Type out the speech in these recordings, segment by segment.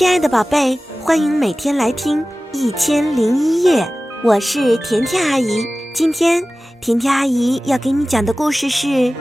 亲爱的宝贝，欢迎每天来听《一千零一夜》，我是甜甜阿姨。今天甜甜阿姨要给你讲的故事是《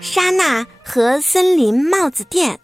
莎娜和森林帽子店》。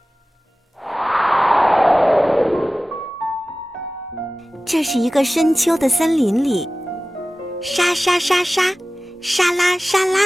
这是一个深秋的森林里，沙沙沙沙，沙拉沙拉，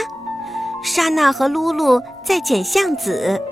莎娜和露露在捡橡子。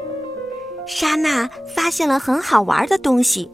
莎娜发现了很好玩的东西，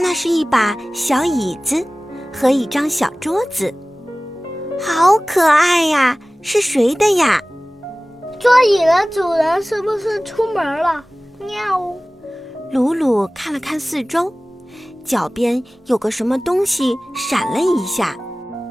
那是一把小椅子和一张小桌子，好可爱呀！是谁的呀？桌椅的主人是不是出门了？喵！鲁鲁看了看四周，脚边有个什么东西闪了一下。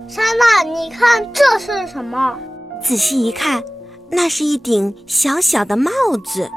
莎娜，你看这是什么？仔细一看，那是一顶小小的帽子。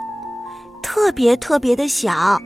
特别特别的小，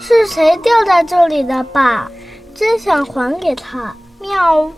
是谁掉在这里的吧？真想还给他。喵！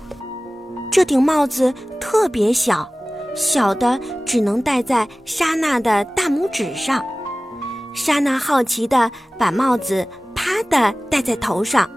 这顶帽子特别小，小的只能戴在莎娜的大拇指上。莎娜好奇地把帽子啪的戴在头上，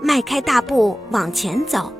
迈开大步往前走。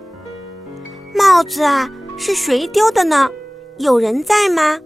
帽子啊，是谁丢的呢？有人在吗？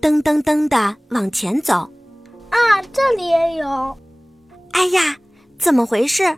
噔噔噔的往前走。啊，这里也有！哎呀，怎么回事？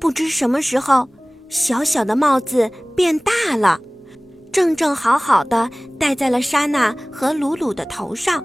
不知什么时候，小小的帽子变大了，正正好好的戴在了莎娜和鲁鲁的头上。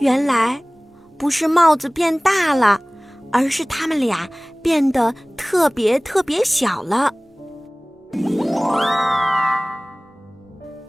原来，不是帽子变大了，而是他们俩变得特别特别小了。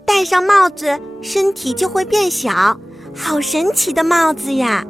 戴上帽子，身体就会变小，好神奇的帽子呀！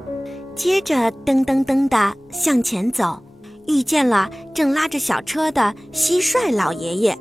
接着噔噔噔的向前走，遇见了正拉着小车的蟋蟀老爷爷。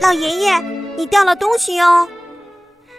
老爷爷，你掉了东西哟！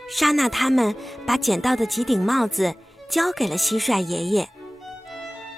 莎娜他们把捡到的几顶帽子交给了蟋蟀爷爷。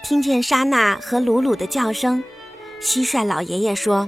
听见莎娜和鲁鲁的叫声，蟋蟀老爷爷说：“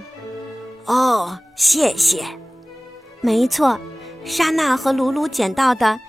哦，谢谢。没错，莎娜和鲁鲁捡到的。”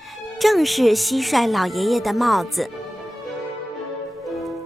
正是蟋蟀老爷爷的帽子。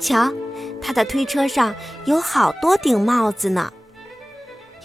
瞧，他的推车上有好多顶帽子呢。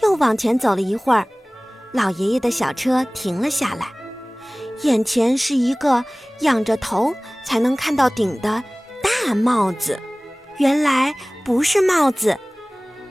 又往前走了一会儿，老爷爷的小车停了下来，眼前是一个仰着头才能看到顶的大帽子。原来不是帽子，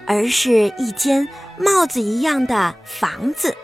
而是一间帽子一样的房子。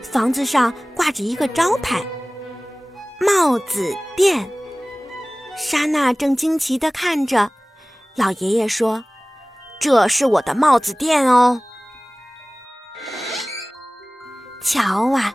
房子上挂着一个招牌。帽子店，莎娜正惊奇地看着。老爷爷说：“这是我的帽子店哦。”瞧啊，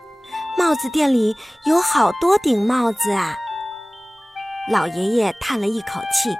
帽子店里有好多顶帽子啊！老爷爷叹了一口气，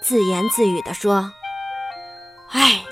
自言自语地说：“哎，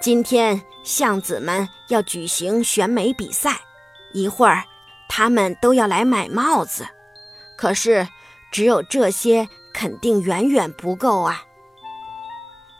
今天巷子们要举行选美比赛，一会儿他们都要来买帽子。”可是，只有这些肯定远远不够啊！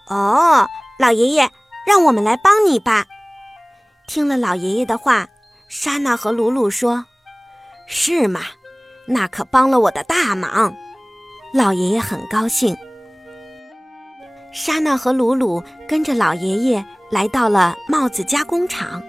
哦，老爷爷，让我们来帮你吧。听了老爷爷的话，莎娜和鲁鲁说：“是吗？那可帮了我的大忙。”老爷爷很高兴。莎娜和鲁鲁跟着老爷爷来到了帽子加工厂，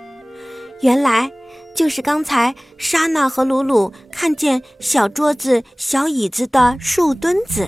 原来。就是刚才莎娜和鲁鲁看见小桌子、小椅子的树墩子。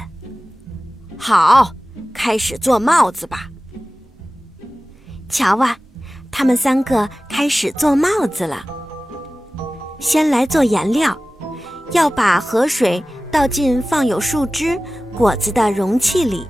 好，开始做帽子吧。瞧啊，他们三个开始做帽子了。先来做颜料，要把河水倒进放有树枝、果子的容器里，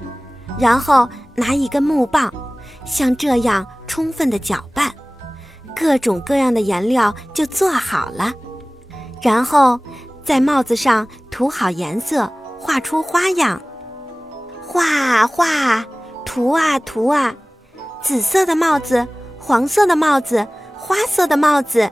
然后拿一根木棒，像这样充分的搅拌。各种各样的颜料就做好了，然后在帽子上涂好颜色，画出花样。画画，涂啊涂啊，紫色的帽子，黄色的帽子，花色的帽子，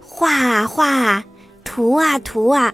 画啊画，涂啊涂啊，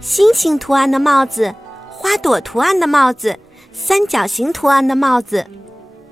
星星图案的帽子，花朵图案的帽子，三角形图案的帽子。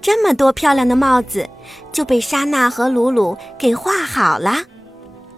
这么多漂亮的帽子，就被莎娜和鲁鲁给画好了。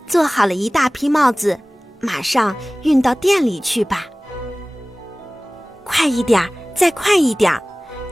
做好了一大批帽子，马上运到店里去吧。快一点，再快一点，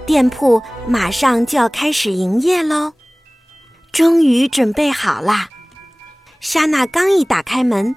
店铺马上就要开始营业喽。终于准备好啦！莎娜刚一打开门，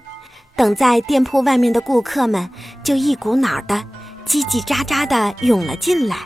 等在店铺外面的顾客们就一股脑的叽叽喳喳的涌了进来。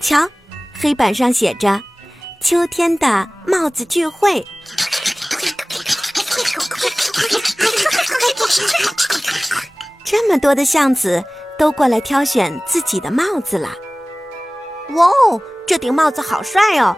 瞧，黑板上写着“秋天的帽子聚会”。这么多的巷子都过来挑选自己的帽子了。哇哦，这顶帽子好帅哦！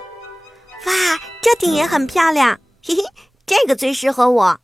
哇，这顶也很漂亮，嘿嘿，这个最适合我。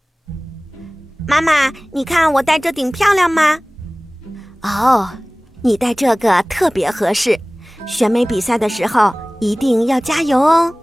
妈妈，你看我戴这顶漂亮吗？哦，你戴这个特别合适，选美比赛的时候一定要加油哦。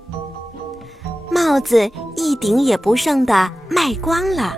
帽子一顶也不剩的卖光了。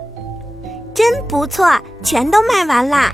真不错，全都卖完啦！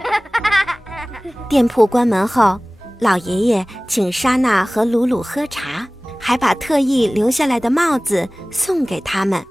店铺关门后，老爷爷请莎娜和鲁鲁喝茶，还把特意留下来的帽子送给他们。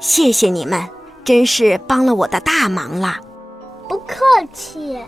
谢谢你们，真是帮了我的大忙了。不客气。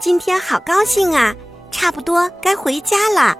今天好高兴啊！差不多该回家了。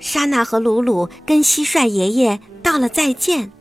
莎娜和鲁鲁跟蟋蟀爷爷道了再见。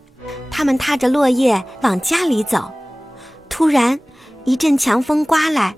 他们踏着落叶往家里走，突然，一阵强风刮来，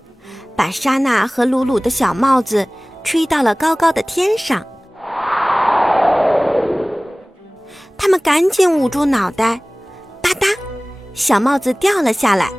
把莎娜和鲁鲁的小帽子吹到了高高的天上。他们赶紧捂住脑袋，吧嗒，小帽子掉了下来。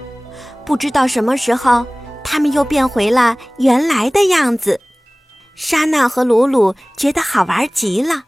不知道什么时候，他们又变回了原来的样子。莎娜和鲁鲁觉得好玩极了，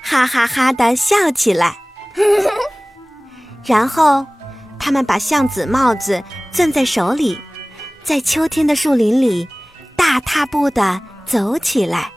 哈哈哈的笑起来。然后，他们把橡子帽子攥在手里，在秋天的树林里大踏步地走起来。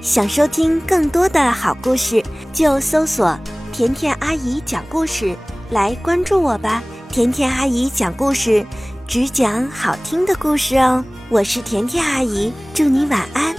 想收听更多的好故事，就搜索“甜甜阿姨讲故事”来关注我吧。甜甜阿姨讲故事，只讲好听的故事哦。我是甜甜阿姨，祝你晚安。